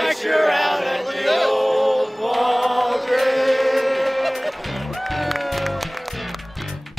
fracture out at the old Walgreens.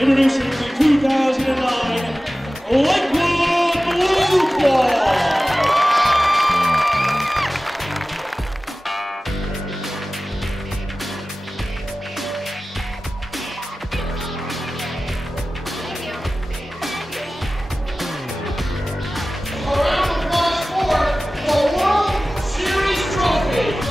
Introducing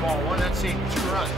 ball. One, let's see, two runs.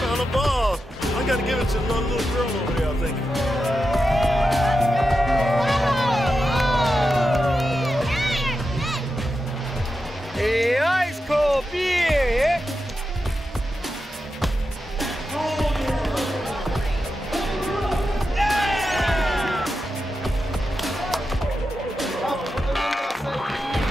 Found a ball. I gotta give it to the little girl over there, I think. A ice cold beer.